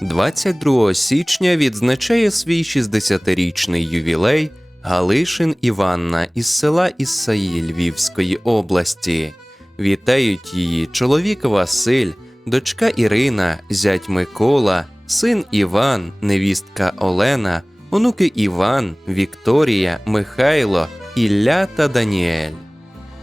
22 січня відзначає свій 60-річний ювілей Галишин Іванна із села Іссаї Львівської області. Вітають її чоловік Василь, дочка Ірина, зять Микола, син Іван, невістка Олена, онуки Іван, Вікторія, Михайло, Ілля та Даніель.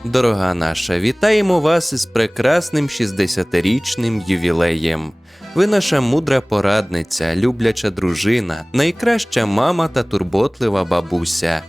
Дорога наша, вітаємо вас із прекрасним 60-річним ювілеєм. Ви наша мудра порадниця, любляча дружина, найкраща мама та турботлива бабуся.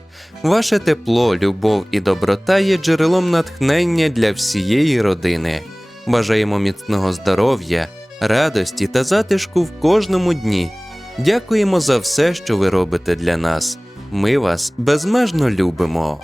Ваше тепло, любов і доброта є джерелом натхнення для всієї родини. Бажаємо міцного здоров'я, радості та затишку в кожному дні. Дякуємо за все, що ви робите для нас. Ми вас безмежно любимо.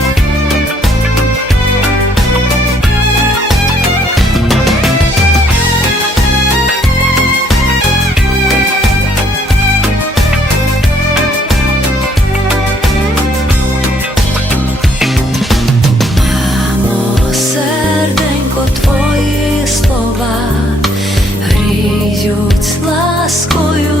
гріють ласкою,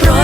Ми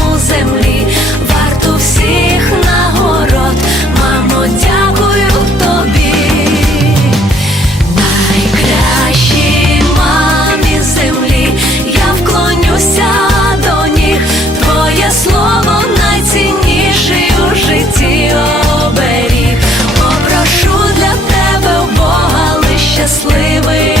живи.